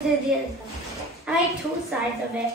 I made two sides of it.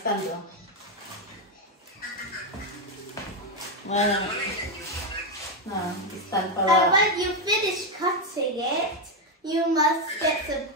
Spänn då. Well, no, spänn på And det. when you finish cutting it, you must get some.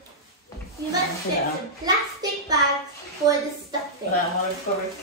You must get some plastic bags for the stuffing. Där har du kork.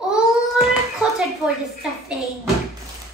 Or cotton for the stuffing.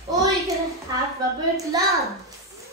Or you can have rubber gloves.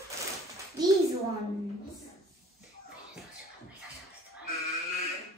These ones.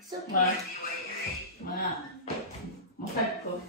So Nej. Nej. Man själv kork.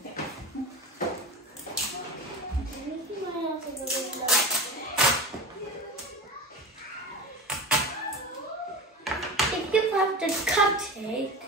If you have to cut it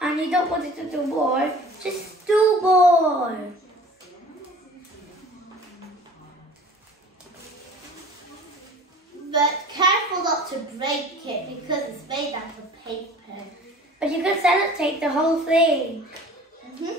and you don't want it to do more, just do more. But careful not to break it because it's made out of paper. But you can sellotape the whole thing hmm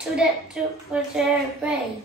to the to for the break.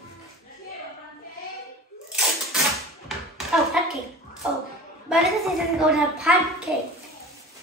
Oh, pancake. Oh, my little sister's going to have pancake.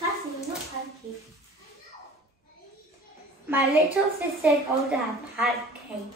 Cassie, not pancake. My little sister's going to have pancake.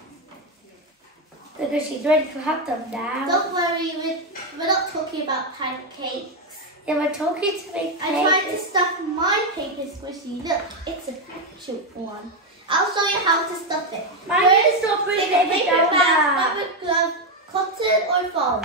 Because she's ready to have them now. Don't worry, we're, we're not talking about pancakes. Yeah, we're talking to make I tried to pancakes. stuff my paper squishy. Look, it's a paper one. I'll show you how to stuff it. Mine is so pretty, baby bag, rubber glove, cotton or foam.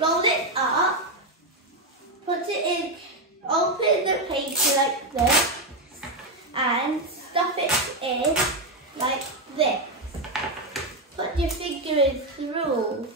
Roll it up. Put it in. Open the paper like this, and stuff it in like this. Put your finger in through.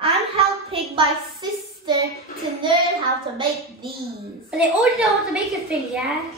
I'm helping my sister to learn how to make these. But they already know how to make a thing, yeah?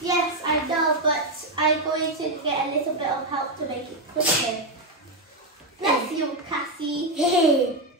Yes, I know, but I'm going to get a little bit of help to make it quicker. Bless you, Cassie. Hey.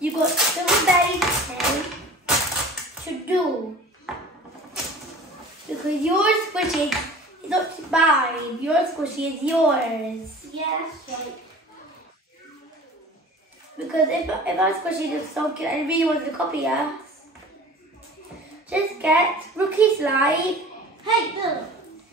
You got many things to do. Because your squishy is not mine. Your squishy is yours. Yes, right. Because if, if our squishy is so cute and really wants to copy us, just get Rookie's Live. Hey, no.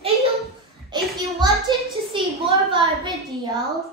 If you if you wanted to see more of our videos,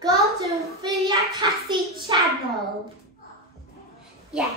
go to Philia Cassie channel. Yeah.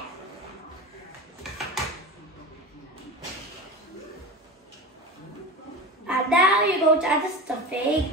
And now you're going to add the stuffing. Eh?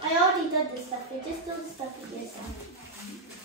I already done eh? the stuff. You just do the stuffing yourself.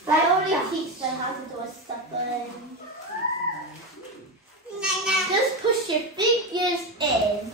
I already that. teach them how to do a stuffing. Eh? Just push your fingers in.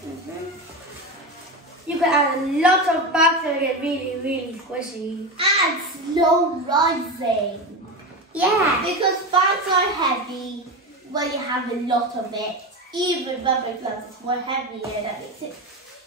You can add a lot of bags and get really, really squishy. And slow rising. Yeah. Because bags are heavy when you have a lot of it. Even rubber gloves is more heavier. That makes it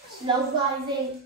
slow rising.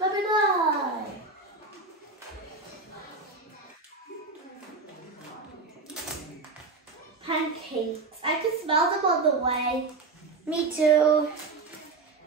Rubber glove. Pancakes. I can smell them on the way. Me too.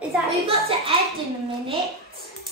Is that We've got to end in a minute.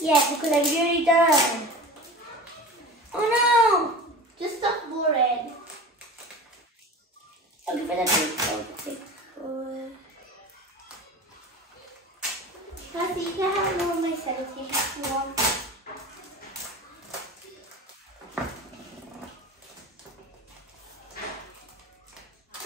Yeah, because I'm nearly done. Oh Just stuff more in. no! I'll give it a big oh, big boy. Cassie, you can have more of my sellotape if you want.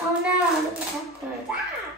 Oh no, look at that.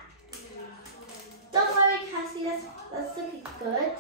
Don't worry, Cassie. That's that's looking good.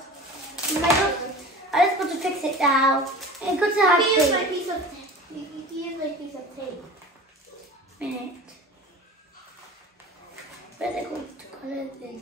I just, want to fix it now. And good to have Here's my piece of here's my piece of tape. Minute. Where's it going to color this?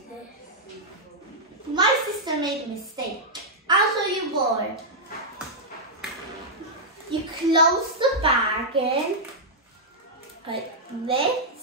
My sister made a mistake. I'll show you more. You close the bag in like this.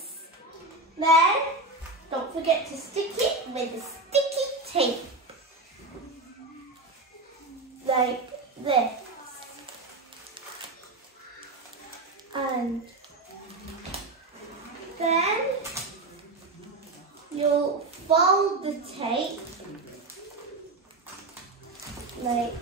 Then don't forget to stick it with a sticky tape. Like this. And then you'll fold the tape like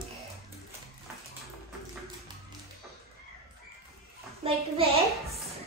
like this.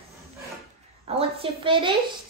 And once you're finished,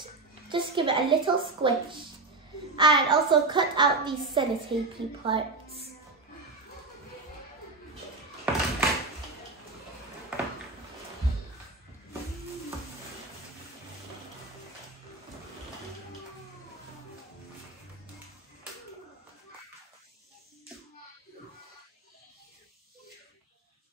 just give it a little squish. And also cut out these sellotapey parts.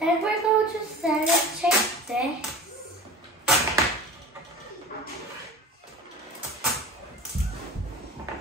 Then we're going to sellotape this.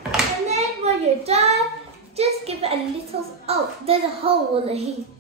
And then when you're done, just give it a little, oh, there's a hole in the I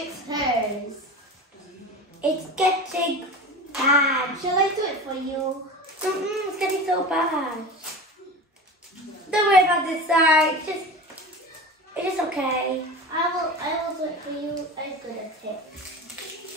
fix hers. It's getting bad. Shall I do it for you? Mm-mm, it's getting so bad. Don't worry about this side. It's just, it's okay. I will, I will do it for you. I'm good at it.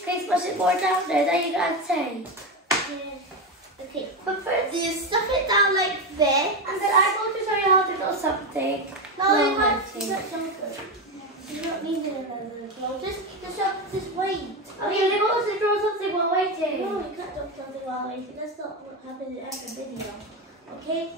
Please push it more down there. Then you gotta say. Yeah. Okay. But first, You stuff it down like this. and then I'm going to show you how to do something. No, No, you can't. You don't jump it. You don't need another blow. Just, just. Just wait. Okay, we're going to draw something while waiting. No, you can't jump something while waiting. That's not what happened in every video. Okay?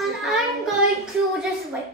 And I'm going to just wait.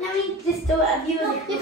Let me just do a music. No,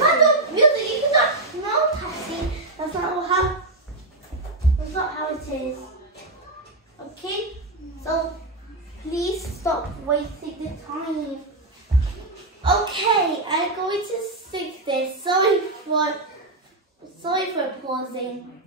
for pausing.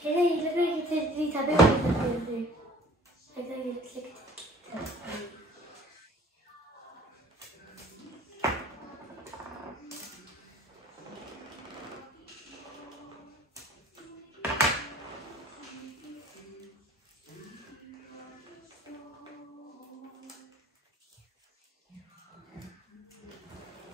Hey, hey, look at it. It's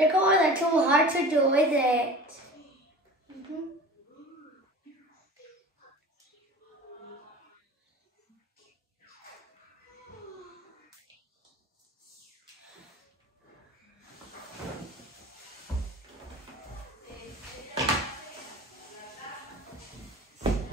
They're going like too hard to do with it. Mhm.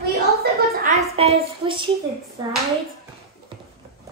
We also got ask better squishies inside.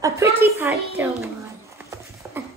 A pretty panda one.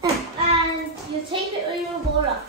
And you take it with your Laura.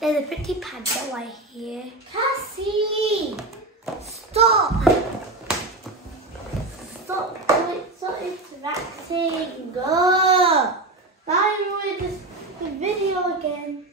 There's a pretty padlock right here. Cassie! Stop! Stop doing so interacting. Go! Oh, now you ruined the video again.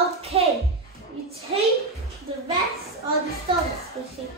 Okay, you take the rest of the stones if if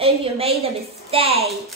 oh, you made a mistake.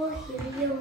People hear you.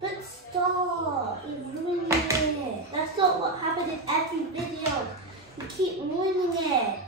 But stop! You're ruining it. That's not what happened in every video. You keep ruining it.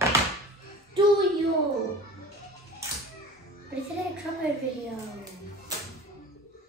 Do you? But it's a cover video.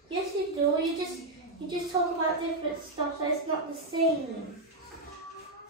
Yes, you do. You just you just talk about different stuff so it's not the same.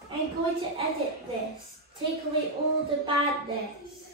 I'm going to edit this. Take away all the badness.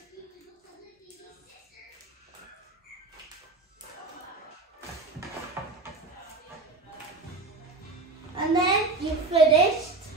And then you finished.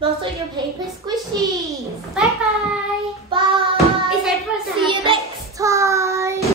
Lots of your paper squishies. Bye bye. Bye. See you next time.